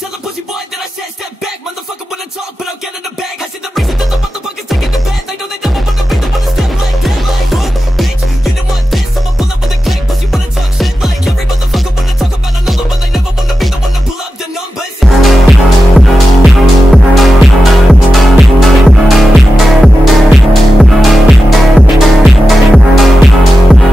Tell the pussy boy that